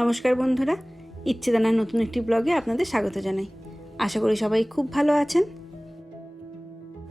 নমস্কার বন্ধুরা ইচ্ছে জানার নতুন একটি ব্লগে আপনাদের স্বাগত জানাই। আশা করি সবাই খুব ভালো আছেন।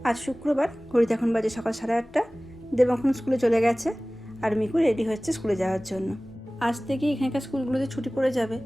আজ শুক্রবার, ঘড়িতে এখন বাজে সকাল সাড়ে আটটা। দেব এখন স্কুলে চলে গেছে আর মিকু রেডি হচ্ছে স্কুলে যাওয়ার জন্য। আজ থেকে এখানকার স্কুলগুলোতে ছুটি পড়ে যাবে,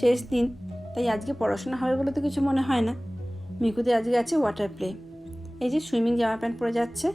শেষ দিন। তাই আজকে পড়াশোনা হবে বলে তো কিছু মনে হয় না। মিকুতে আজকে আছে ওয়াটার প্লে এই যে সুইমিং জামা প্যান্ট পরে যাচ্ছে,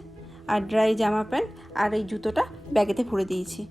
আর ড্রাই জামা প্যান্ট আর এই জুতোটা ব্যাগেতে ভরে দিয়েছি।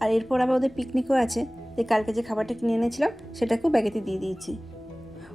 আর এরপর আবার ওদের পিকনিকও আছে। যে কালকে যে খাবারটা কিনে এনেছিলাম, সেটাকেও ব্যাগেতে দিয়ে দিয়েছি।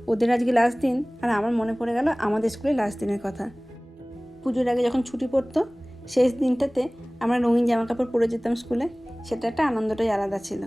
ওদের আজকে লাস্ট দিন, আর আমার মনে পড়ে গেল আমাদের স্কুলে লাস্ট দিনের কথা। পুজোর আগে যখন ছুটি পড়তো, শেষ দিনটাতে আমরা রঙিন জামা কাপড় পরে যেতাম স্কুলে, সেটা একটা আনন্দটাই আলাদা ছিল।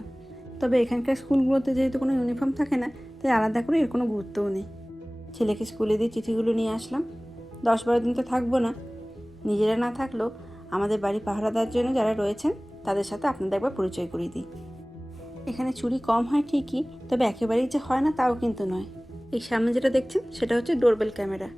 তবে এখানকার স্কুলগুলোতে যেহেতু কোনো ইউনিফর্ম থাকে না, তাই আলাদা করে এর কোনো গুরুত্বও নেই। ছেলেকে স্কুলে দিয়ে চিঠিগুলো নিয়ে আসলাম। দশ বারো দিন তো থাকব না। নিজেরা না থাকলেও আমাদের বাড়ি পাহারাদার জন্য যারা রয়েছেন, তাদের সাথে আপনাদের একবার পরিচয় করিয়ে দিই। এখানে চুরি কম হয় ঠিকই, তবে একেবারেই যে হয় না তাও কিন্তু নয়। এই সামনে যেটা দেখছেন, সেটা হচ্ছে ডোরবেল ক্যামেরা।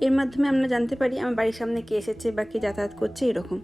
এর মাধ্যমে আমরা জানতে পারি আমার বাড়ির সামনে কে এসেছে বা কে যাতায়াত করছে এরকম।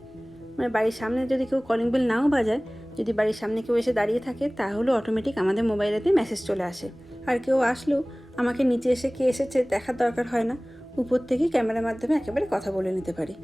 মানে বাড়ির সামনে যদি কেউ কলিং বেল নাও বাজায়, যদি বাড়ির সামনে কেউ এসে দাঁড়িয়ে থাকে, তাহলে অটোমেটিক আমাদের মোবাইলেতে মেসেজ চলে আসে। আর কেউ আসলেও আমাকে নিচে এসে কে এসেছে দেখার দরকার হয় না, উপর থেকেই ক্যামেরার মাধ্যমে একেবারে কথা বলে নিতে পারি।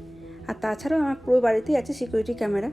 আর তাছাড়াও আমার পুরো বাড়িতেই আছে সিকিউরিটি ক্যামেরা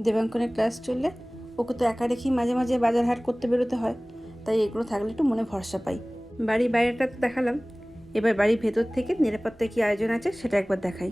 দেবাঙ্কনের ক্লাস চললে ওকে তো একা রেখেই মাঝে মাঝে বাজার হাট করতে বেরোতে হয়, তাই এগুলো থাকলে একটু মনে ভরসা পাই। বাড়ির বাইরেটা তো দেখালাম, এবার বাড়ির ভেতর থেকে নিরাপত্তার কী আয়োজন আছে সেটা একবার দেখাই।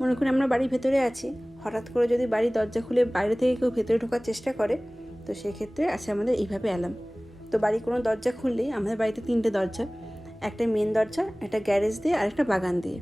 মনে করি আমরা বাড়ির ভেতরে আছি, হঠাৎ করে যদি বাড়ির দরজা খুলে বাইরে থেকে কেউ ভেতরে ঢোকার চেষ্টা করে, তো সেক্ষেত্রে আছে আমাদের এইভাবে অ্যালার্ম তো বাড়ির কোনো দরজা খুললেই আমাদের বাড়িতে তিনটে দরজা, একটা মেন দরজা, একটা গ্যারেজ দিয়ে আর একটা বাগান দিয়ে।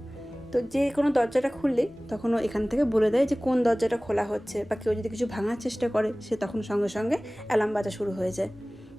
তো যে কোনো দরজাটা খুললে তখন এখান থেকে বলে দেয় যে কোন দরজাটা খোলা হচ্ছে বা কেউ যদি কিছু ভাঙার চেষ্টা করে, সে তখন সঙ্গে সঙ্গে অ্যালার্ম বাজা শুরু হয়ে যায়।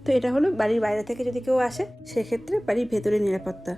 তো এটা হলো বাড়ির বাইরে থেকে যদি কেউ আসে, সেক্ষেত্রে বাড়ির ভেতরে নিরাপত্তা।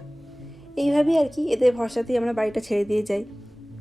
এইভাবেই আর কি এদের ভরসাতেই আমরা বাড়িটা ছেড়ে দিয়ে যাই।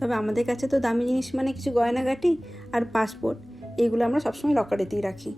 তবে আমাদের কাছে তো দামি জিনিস মানে কিছু গয়নাগাটি আর পাসপোর্ট এইগুলো আমরা সবসময় লকারেতেই রাখি।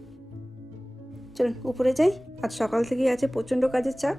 চলুন, উপরে যাই। আজ সকাল থেকেই আছে প্রচণ্ড কাজের চাপ।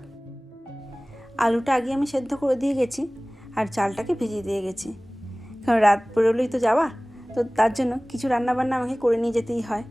আলুটা আগে আমি সেদ্ধ করে দিয়ে গেছি। আর চালটাকে ভিজিয়ে দিয়ে গেছি। কারণ রাত বেরোলেই তো যাওয়া, তো তার জন্য কিছু রান্নাবান্না আমাকে করে নিয়ে যেতেই হয়।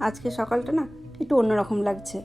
আজকে সকালটা না একটু অন্যরকম লাগছে।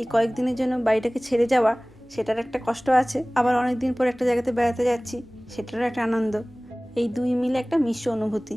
এই কয়েকদিনের জন্য বাড়িটাকে ছেড়ে যাওয়া, সেটার একটা কষ্ট আছে, আবার অনেক দিন পর একটা জায়গাতে বেড়াতে যাচ্ছি, সেটারও একটা আনন্দ। এই দুই মিলে একটা মিশ্র অনুভূতি।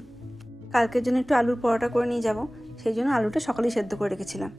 কালকের জন্য একটু আলুর পরোটা করে নিয়ে যাব, সেই জন্য আলুটা সকালেই সেদ্ধ করে রেখেছিলাম।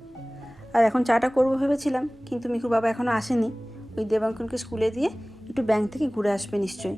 আর এখন চাটা করব ভেবেছিলাম, কিন্তু মিকুর বাবা এখনও আসেনি। ওই দেবাঙ্কনকে স্কুলে দিয়ে একটু ব্যাংক থেকে ঘুরে আসবে নিশ্চয়ই।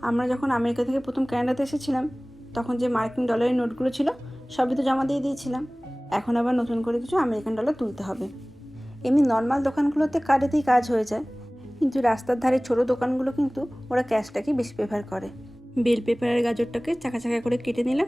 আমরা যখন আমেরিকা থেকে প্রথম ক্যানাডাতে এসেছিলাম, তখন যে মার্কিন ডলারের নোটগুলো ছিল, সবই তো জমা দিয়ে দিয়েছিলাম। এখন আবার নতুন করে কিছু আমেরিকান ডলার তুলতে হবে। এমনি নর্মাল দোকানগুলোতে কার্ডেতেই কাজ হয়ে যায়। কিন্তু রাস্তার ধারে ছোটো দোকানগুলো কিন্তু ওরা ক্যাশটাকেই বেশি প্রেফার করে। বেল পেপারের গাজরটাকে চাকা চাকা করে কেটে নিলাম।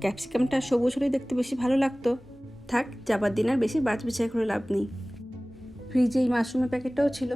ক্যাপসিকামটা সবুজ হলেই দেখতে বেশি ভালো লাগতো। থাক, যাবার দিন আর বেশি বাছ বিচার করে লাভ নেই। ফ্রিজে এই মাশরুমের প্যাকেটটাও ছিল।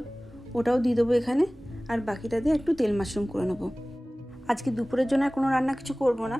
ওটাও দিয়ে দেবো এখানে। আর বাকিটা দিয়ে একটু তেল মাশরুম করে নেব। আজকে দুপুরের জন্য আর কোনো রান্না কিছু করব না।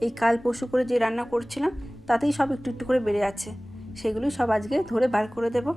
এই কাল পরশু করে যে রান্না করছিলাম, তাতেই সব একটু একটু করে বেড়ে আছে সেগুলোই সব আজকে ধরে বার করে দেবো।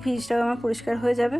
ফ্রিজটাও আমার পরিষ্কার হয়ে যাবে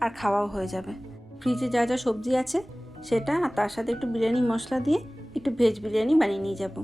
আর খাওয়াও হয়ে যাবে। ফ্রিজে যা যা সবজি আছে, সেটা আর তার সাথে একটু বিরিয়ানি মশলা দিয়ে একটু ভেজ বিরিয়ানি বানিয়ে নিয়ে যাব।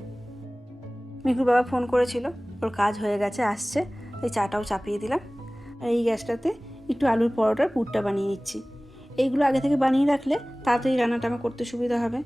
মিকুর বাবা ফোন করেছিল, ওর কাজ হয়ে গেছে, আসছে। এই চাটাও চাপিয়ে দিলাম। আর এই গ্যাসটাতে একটু আলুর পরোটার পুরটা বানিয়ে নিচ্ছি। এইগুলো আগে থেকে বানিয়ে রাখলে তাড়াতাড়ি রান্নাটা আমার করতে সুবিধা হবে।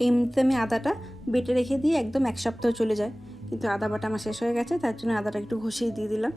এমনিতে আমি আদাটা বেটে রেখে দিয়ে একদম এক সপ্তাহ চলে যায়। কিন্তু আদা বাটা আমার শেষ হয়ে গেছে, তার জন্য আদাটা একটু ঘষিয়ে দিয়ে দিলাম।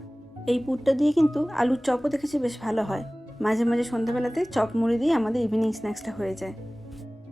এই পুরটা দিয়ে কিন্তু আলুর চপও দেখেছি বেশ ভালো হয়। মাঝে মাঝে সন্ধ্যাবেলাতে চপ মুড়ি দিয়ে আমাদের ইভিনিং স্ন্যাক্সটা হয়ে যায়।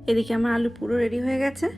এদিকে আমার আলু পুরো রেডি হয়ে গেছে।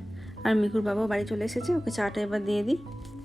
আর মিকুর বাবাও বাড়ি চলে এসেছে, ওকে চাটা এবার দিয়ে দিই।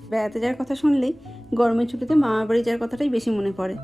বেড়াতে যাওয়ার কথা শুনলেই গরমের ছুটিতে মামার বাড়ি যাওয়ার কথাটাই বেশি মনে পড়ে।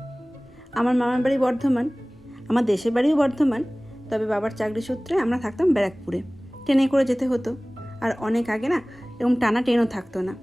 আমার মামার বাড়ি বর্ধমান আমার দেশের বাড়িও বর্ধমান, তবে বাবার চাকরি সূত্রে আমরা থাকতাম ব্যারাকপুরে। ট্রেনে করে যেতে হতো। আর অনেক আগে না, এরকম টানা ট্রেনও থাকতো না।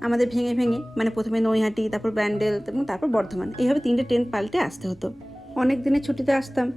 আমাদের ভেঙে ভেঙে মানে প্রথমে নৈহাটি, তারপর ব্যান্ডেল, এবং তারপর বর্ধমান, এইভাবে তিনটে ট্রেন পাল্টে আসতে হতো। অনেক দিনের ছুটিতে আসতাম।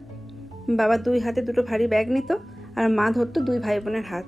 বাবা দুই হাতে দুটো ভারী ব্যাগ নিত, আর মা ধরতো দুই ভাই বোনের হাত।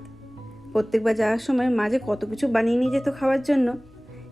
প্রত্যেকবার যাওয়ার সময় মাঝে কত কিছু বানিয়ে নিয়ে যেত খাওয়ার জন্য।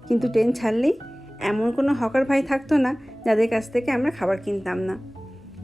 কিন্তু ট্রেন ছাড়লেই এমন কোনো হকার ভাই থাকতো না, যাদের কাছ থেকে আমরা খাবার কিনতাম না।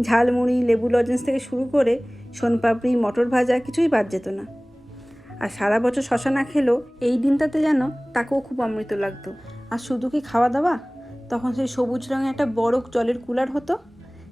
ঝালমুড়ি, লেবু লজেন্স থেকে শুরু করে সোনপাপড়ি, মটর ভাজা কিছুই বাদ যেত না। আর সারা বছর শশা না খেলেও এই দিনটাতে যেন তাকেও খুব অমৃত লাগতো। আর শুধু কি খাওয়া দাওয়া? তখন সেই সবুজ রঙের একটা বড় জলের কুলার হতো,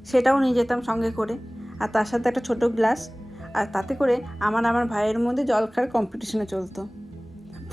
সেটাও নিয়ে যেতাম সঙ্গে করে। আর তার সাথে একটা ছোট গ্লাস, আর তাতে করে আমার আমার ভাইয়ের মধ্যে জল খাওয়ার কম্পিটিশনে চলতো।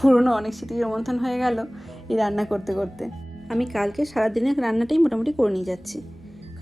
পুরনো অনেক স্মৃতি রোমন্থন হয়ে গেল এই রান্না করতে করতে। আমি কালকে সারাদিনের রান্নাটাই মোটামুটি করে নিয়ে যাচ্ছি।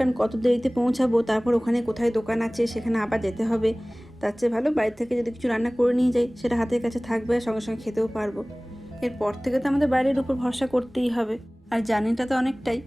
কারণ কত দেরিতে পৌঁছাবো, তারপর ওখানে কোথায় দোকান আছে, সেখানে আবার যেতে হবে। তার চেয়ে ভালো বাড়ি থেকে যদি কিছু রান্না করে নিয়ে যাই, সেটা হাতের কাছে থাকবে আর সঙ্গে সঙ্গে খেতেও পারব। এরপর থেকে তো আমাদের বাইরের উপর ভরসা করতেই হবে। আর জার্নিটা তো অনেকটাই।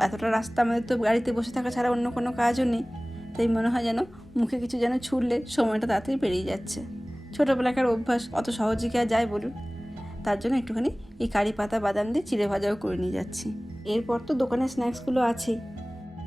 এতটা রাস্তা আমাদের তো গাড়িতে বসে থাকা ছাড়া অন্য কোনো কাজও নেই। তাই মনে হয় যেন মুখে কিছু যেন ছুড়লে সময়টা তাড়াতাড়ি পেরিয়ে যাচ্ছে। ছোটোবেলাকার অভ্যাস, অত সহজে কি আর যায় বলুন? তার জন্য একটুখানি এই কারি পাতা বাদাম দিয়ে চিড়ে ভাজাও করে নিয়ে যাচ্ছি। এরপর তো দোকানের স্ন্যাক্সগুলো আছেই।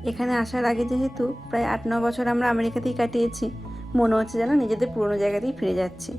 এখানে আসার আগে যেহেতু প্রায় আট, ন বছর আমরা আমেরিকাতেই কাটিয়েছি, মনে হচ্ছে যেন নিজেদের পুরনো জায়গাতেই ফিরে যাচ্ছি।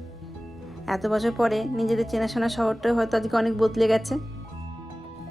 এত বছর পরে নিজেদের চেনাশোনা শহরটাও হয়তো আজকে অনেক বদলে গেছে।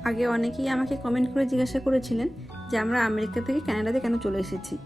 আগে অনেকেই আমাকে কমেন্ট করে জিজ্ঞাসা করেছিলেন যে আমরা আমেরিকা থেকে কানাডাতে কেন চলে এসেছি।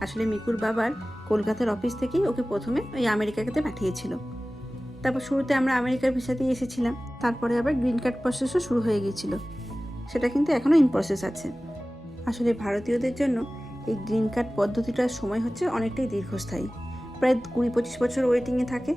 আসলে মিকুর বাবার কলকাতার অফিস থেকেই ওকে প্রথমে ওই আমেরিকাতে পাঠিয়েছিল। তারপর শুরুতে আমরা আমেরিকার ভিসাতেই এসেছিলাম, তারপরে আবার গ্রিন কার্ড প্রসেসও শুরু হয়ে গিয়েছিল। সেটা কিন্তু এখনও ইন প্রসেস আছে। আসলে ভারতীয়দের জন্য এই গ্রিন কার্ড পদ্ধতিটার সময় হচ্ছে অনেকটাই দীর্ঘস্থায়ী। প্রায় কুড়ি পঁচিশ বছর ওয়েটিংয়ে থাকে।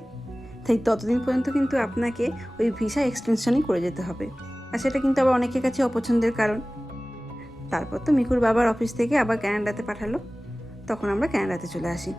তাই ততদিন পর্যন্ত কিন্তু আপনাকে ওই ভিসা এক্সটেনশনই করে যেতে হবে। আর সেটা কিন্তু আবার অনেকের কাছে অপছন্দের কারণ। তারপর তো মিকুর বাবার অফিস থেকে আবার ক্যানাডাতে পাঠালো। তখন আমরা ক্যানাডাতে চলে আসি।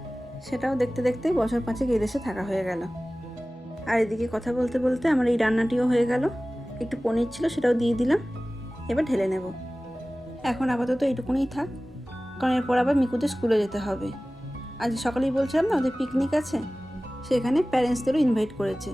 সেটাও দেখতে দেখতে বছর পাঁচেক এই দেশে থাকা হয়ে গেল। আর এদিকে কথা বলতে বলতে আমার এই রান্নাটিও হয়ে গেল। একটু পনির ছিল সেটাও দিয়ে দিলাম। এবার ঢেলে নেব। এখন আপাতত এইটুকুনি থাক। কারণ এরপর আবার মিকুদের স্কুলে যেতে হবে। আজ সকালেই বলছিলাম না, ওদের পিকনিক আছে। সেখানে প্যারেন্টসদেরও ইনভাইট করেছে।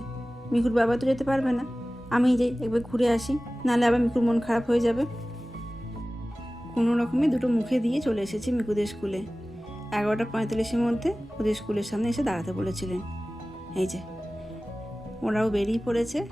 মিকুর বাবা তো যেতে পারবে না। আমি যাই একবার ঘুরে আসি, নাহলে আবার মিকুর মন খারাপ হয়ে যাবে। কোনো রকমে দুটো মুখে দিয়ে চলে এসেছি মিকুদের স্কুলে। এগারোটা পঁয়তাল্লিশের মধ্যে ওদের স্কুলের সামনে এসে দাঁড়াতে বলেছিলেন। এই যে, ওরাও বেরিয়ে পড়েছে।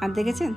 আর দেখেছেন?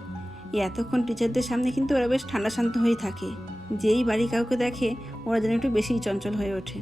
এতক্ষণ টিচারদের সামনে কিন্তু ওরা বেশ ঠান্ডা শান্ত হয়েই থাকে। যেই বাড়ি কাউকে দেখে ওরা যেন একটু বেশিই চঞ্চল হয়ে ওঠে।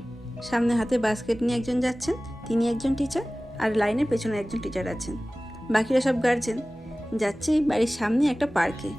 সামনে হাতে বাস্কেট নিয়ে একজন যাচ্ছেন, তিনি একজন টিচার আর লাইনের পেছনে একজন টিচার আছেন। বাকিরা সব গার্জেন যাচ্ছে বাড়ির সামনে একটা পার্কে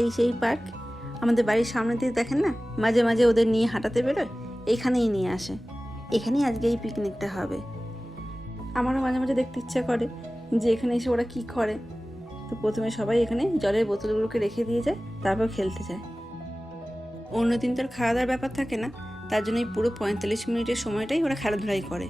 এই সেই পার্ক আমাদের বাড়ির সামনে দিয়ে দেখেন না? মাঝে মাঝে ওদের নিয়ে হাঁটাতে বেরোয় এইখানেই নিয়ে আসে। এখানেই আজকে এই পিকনিকটা হবে। আমারও মাঝে মাঝে দেখতে ইচ্ছা করে যে এখানে এসে ওরা কী করে। তো প্রথমে সবাই এখানে জলের বোতলগুলোকে রেখে দিয়ে যায়, তারপর খেলতে যায়। অন্য দিন তো খাওয়া দাওয়ার ব্যাপার থাকে না, তার জন্য এই পুরো পঁয়তাল্লিশ মিনিটের সময়টাই ওরা খেলাধুলাই করে।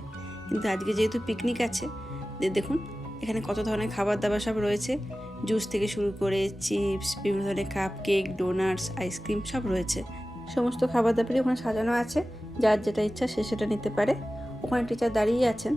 কিন্তু আজকে যেহেতু পিকনিক আছে দেখুন, এখানে কত ধরনের খাবার দাবার সব রয়েছে। জুস থেকে শুরু করে চিপস বিভিন্ন ধরনের কাপ কেক ডোনাটস আইসক্রিম সব রয়েছে। সমস্ত খাবার দাবারই ওখানে সাজানো আছে। যার যেটা ইচ্ছা সে সেটা নিতে পারে। ওখানে টিচার দাঁড়িয়ে আছেন,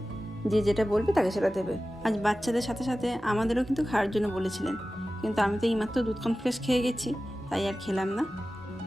যে যেটা বলবে তাকে সেটা দেবে। আজ বাচ্চাদের সাথে সাথে আমাদেরও কিন্তু খাওয়ার জন্য বলেছিলেন, কিন্তু আমি তো এইমাত্র দুধ কমপ্লেক্স খেয়ে গেছি, তাই আর খেলাম না।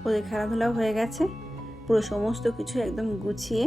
ওদের খেলাধুলাও হয়ে গেছে, পুরো সমস্ত কিছু একদম গুছিয়ে,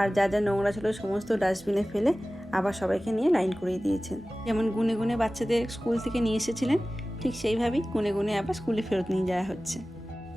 আর যা যা নোংরা ছিল সমস্ত ডাস্টবিনে ফেলে আবার সবাইকে নিয়ে লাইন করিয়ে দিয়েছেন। যেমন গুনে গুনে বাচ্চাদের স্কুল থেকে নিয়ে এসেছিলেন, ঠিক সেইভাবেই গুনে গুনে আবার স্কুলে ফেরত নিয়ে যাওয়া হচ্ছে।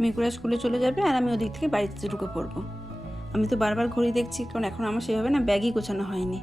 মেয়েকুরা স্কুলে চলে যাবে আর আমি ওদিক থেকে বাড়িতে ঢুকে পড়ব। আমি তো বারবার ঘড়ি দেখছি, কারণ এখন আমার সেভাবে না ব্যাগই গোছানো হয়নি।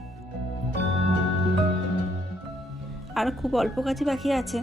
আর খুব অল্প কাজই বাকি আছে।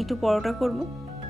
একটু পরোটা করব,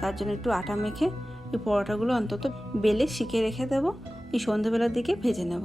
তার জন্য একটু আটা মেখে এই পরোটাগুলো অন্তত বেলে শিখে রেখে দেবো, এই সন্ধ্যেবেলার দিকে ভেজে নেব।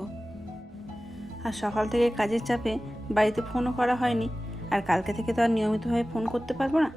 আর সকাল থেকে কাজের চাপে বাড়িতে ফোনও করা হয়নি, আর কালকে থেকে তো আর নিয়মিতভাবে ফোন করতে পারব না।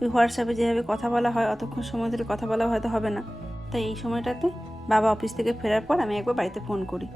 ওই হোয়াটসঅ্যাপে যেভাবে কথা বলা হয়, অতক্ষণ সময় ধরে কথা বলা হয়তো হবে না। তাই এই সময়টাতে বাবা অফিস থেকে ফেরার পর আমি একবার বাড়িতে ফোন করি।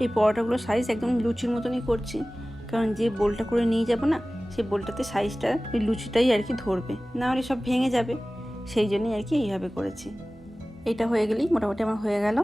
এই পরোটাগুলোর সাইজ একদম লুচির মতনই করছি। কারণ যে বোলটা করে নিয়ে যাব না, সেই বোলটাতে সাইজটা ওই লুচিটাই আর কি ধরবে। না হলে সব ভেঙে যাবে। সেই জন্যই আর কি এইভাবে করেছি। এটা হয়ে গেলেই মোটামুটি আমার হয়ে গেল।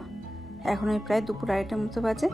এখন ওই প্রায় দুপুর আড়াইটার মতো বাজে।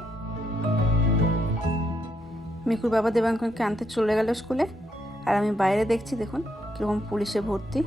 মিকুর বাবা দেবাঙ্কনকে আনতে চলে গেল স্কুলে। আর আমি বাইরে দেখছি, দেখুন, কীরকম পুলিশে ভর্তি।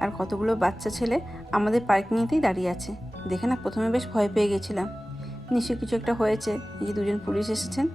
আর কতগুলো বাচ্চা ছেলে আমাদের পার্কিংয়েতেই দাঁড়িয়ে আছে। দেখে না প্রথমে বেশ ভয় পেয়ে গেছিলাম। নিশ্চয়ই কিছু একটা হয়েছে। এই যে দুজন পুলিশ এসেছেন।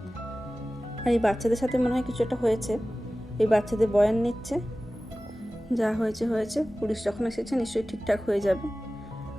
আর এই বাচ্চাদের সাথে মনে হয় কিছু একটা হয়েছে। এই বাচ্চাদের বয়ান নিচ্ছে। যা হয়েছে হয়েছে। পুলিশ যখন এসেছে, নিশ্চয়ই ঠিকঠাক হয়ে যাবে।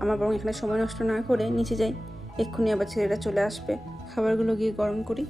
আমার বরং এখানে সময় নষ্ট না করে নিচে যাই। এক্ষুনি আবার ছেলেরা চলে আসবে। খাবারগুলো গিয়ে গরম করি।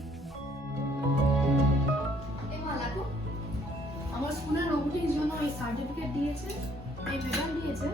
দিয়েছে,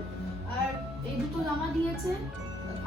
আর এই দুটো জামা দিয়েছে।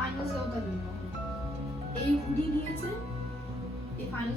ফাইনাল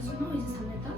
জন্য এই যে সামনেটা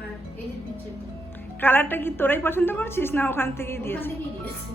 আর এই যে পিছনটা। কালারটা কি তোরাই পছন্দ করছিস না ওখান থেকেই ওখান থেকেই দিয়েছে।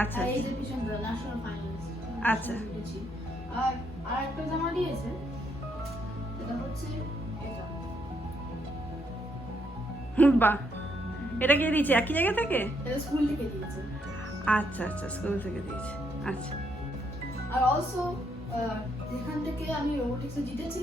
আচ্ছা এই যে পিছনটা ন্যাশনাল ফাইনালস আচ্ছা। আর আর একটা জামা দিয়েছে এটা হচ্ছে এটা। বাহ। এটা কে দিয়েছে? একই জায়গা থেকে? এটা স্কুল থেকে দিয়েছে। আচ্ছা আচ্ছা স্কুল থেকে দিয়েছে। আচ্ছা। আর অলসো যেখান থেকে আমি রোবোটিক্সে জিতেছি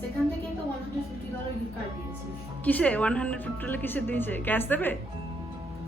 সেখান থেকে একটা one hundred fifty dollar gift card দিয়েছে। কিসে? ওয়ান হান্ড্রেড ফিফটি ডলার কিসে দিয়েছে? ক্যাশ দেবে?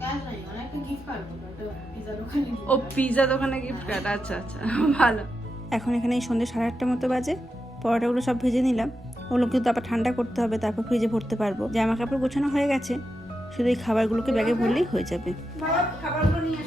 ক্যাশ নাই মানে একটা গিফট কার্ড পিজা দোকানে ও গিফট কার্ড আচ্ছা আচ্ছা ভালো। এখন এখানে এই সন্ধ্যে সাড়ে আটটার মতো বাজে। পরোটাগুলো সব ভেজে নিলাম। ওগুলো কিন্তু আবার ঠান্ডা করতে হবে তারপর ফ্রিজে ভরতে পারব। জামা কাপড় গোছানো হয়ে গেছে শুধু এই খাবারগুলোকে ব্যাগে ভরলেই হয়ে যাবে। খাবারগুলো নিয়ে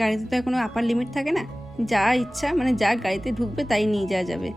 গাড়িতে তো কোনো আপার লিমিট থাকে না। যা ইচ্ছা মানে যা গাড়িতে ঢুকবে তাই নিয়ে যাওয়া যাবে।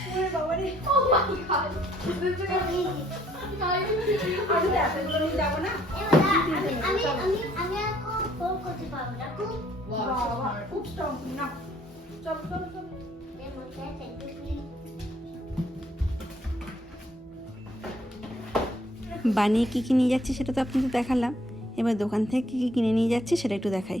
বানিয়ে কী কী নিয়ে যাচ্ছে সেটা তো আপনাদের দেখালাম। এবার দোকান থেকে কী কী কিনে নিয়ে যাচ্ছি সেটা একটু দেখাই।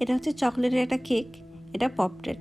এটা হচ্ছে চকলেটের একটা কেক, এটা পপটেড।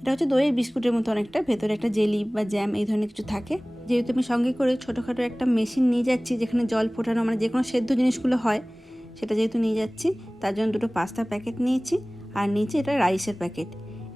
এটা হচ্ছে দইয়ের বিস্কুটের মতো অনেকটা, ভেতরে একটা জেলি বা জ্যাম এই ধরনের কিছু থাকে। যেহেতু আমি সঙ্গে করে ছোটোখাটো একটা মেশিন নিয়ে যাচ্ছি, যেখানে জল ফোটানো মানে যে কোনো সেদ্ধ জিনিসগুলো হয়, সেটা যেহেতু নিয়ে যাচ্ছি, তার জন্য দুটো পাস্তা প্যাকেট নিয়েছি আর নিয়েছি এটা রাইসের প্যাকেট।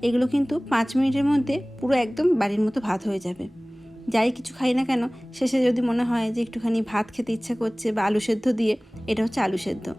এগুলো কিন্তু পাঁচ মিনিটের মধ্যে পুরো একদম বাড়ির মতো ভাত হয়ে যাবে। যাই কিছু খাই না কেন, শেষে যদি মনে হয় যে একটুখানি ভাত খেতে ইচ্ছা করছে বা আলু সেদ্ধ দিয়ে, এটা হচ্ছে আলু সেদ্ধ।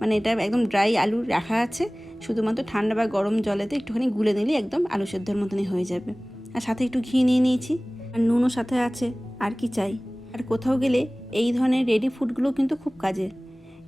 মানে এটা একদম ড্রাই আলু রাখা আছে, শুধুমাত্র ঠান্ডা বা গরম জলেতে একটুখানি গুলে নিলেই একদম আলু সেদ্ধর মতনই হয়ে যাবে। আর সাথে একটু ঘি নিয়ে নিয়েছি। আর নুনও সাথে আছে, আর কি চাই? আর কোথাও গেলে এই ধরনের রেডি ফুডগুলো কিন্তু খুব কাজের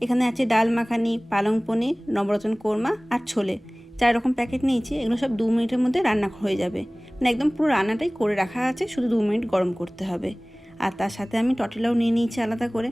এখানে আছে ডাল মাখানি, পালং পনির, নবরত্ন কোরমা আর ছোলে। চার রকম প্যাকেট নিয়েছি, এগুলো সব দু মিনিটের মধ্যে রান্না হয়ে যাবে। মানে একদম পুরো রান্নাটাই করে রাখা আছে, শুধু দু মিনিট গরম করতে হবে। আর তার সাথে আমি টটিলাও নিয়ে নিয়েছি আলাদা করে।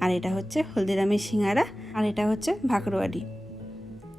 আর এটা হচ্ছে হলদিরামের সিঙ্গারা, আর এটা হচ্ছে ভাকরওয়াডি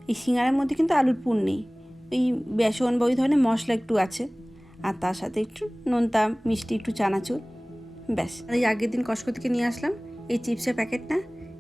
এই সিঙ্গারার মধ্যে কিন্তু আলুর পুর নেই। ওই বেসন বা ওই ধরনের মশলা একটু আছে, আর তার সাথে একটু নোনতা, মিষ্টি, একটু চানাচুর, ব্যাস। আর এই আগের দিন কসকো থেকে নিয়ে আসলাম, এই চিপসের প্যাকেটটা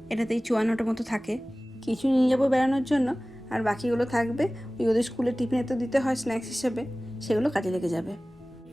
এটাতে এই চুয়ান্নটার মতো থাকে। কিছু নিয়ে যাব বেড়ানোর জন্য, আর বাকিগুলো থাকবে, ওই ওদের স্কুলে টিফিনে তো দিতে হয় স্ন্যাক্স হিসেবে। সেগুলো কাজে লেগে যাবে।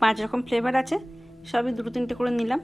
পাঁচ রকম ফ্লেভার আছে, সবই দুটো তিনটে করে নিলাম।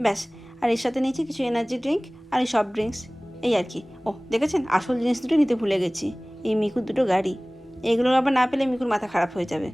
ব্যাস, আর এর সাথে নিয়েছি কিছু এনার্জি ড্রিঙ্ক আর এই সফট ড্রিঙ্কস এই আর কি। ও দেখেছেন? আসল জিনিস দুটো নিতে ভুলে গেছি। এই মিকুর দুটো গাড়ি। এগুলো আবার না পেলে মিকুর মাথা খারাপ হয়ে যাবে।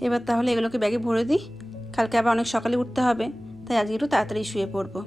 এবার তাহলে এগুলোকে ব্যাগে ভরে দিই। কালকে আবার অনেক সকালে উঠতে হবে, তাই আজকে একটু তাড়াতাড়ি শুয়ে পড়ব।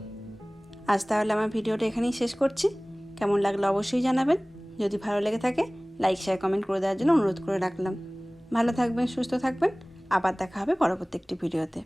আজ তাহলে আমার ভিডিওটা এখানেই শেষ করছি। কেমন লাগল অবশ্যই জানাবেন। যদি ভালো লেগে থাকে লাইক শেয়ার কমেন্ট করে দেওয়ার জন্য অনুরোধ করে রাখলাম। ভালো থাকবেন সুস্থ থাকবেন। আবার দেখা হবে পরবর্তী একটি ভিডিওতে।